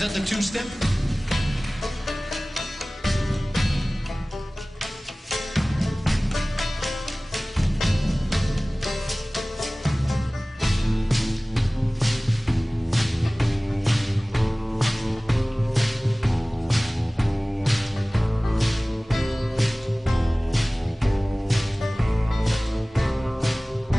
Is that the two-step?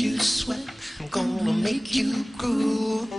You sweat, I'm gonna make you groove.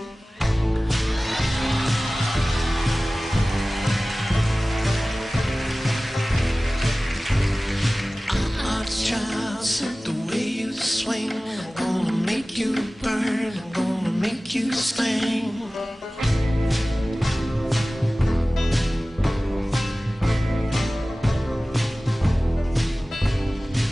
I'm child, the way you swing, I'm gonna make you burn, I'm gonna make you sting.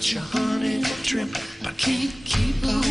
such a honey drip, but can't keep up.